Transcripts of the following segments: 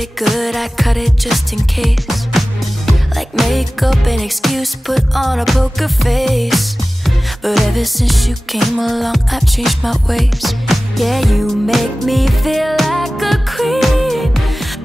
it good, I cut it just in case. Like makeup and excuse, put on a poker face. But ever since you came along, I've changed my ways. Yeah, you make me feel like a queen.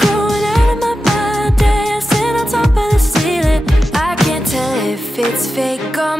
Growing out of my mind, dancing on top of the ceiling. I can't tell if it's fake or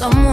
letting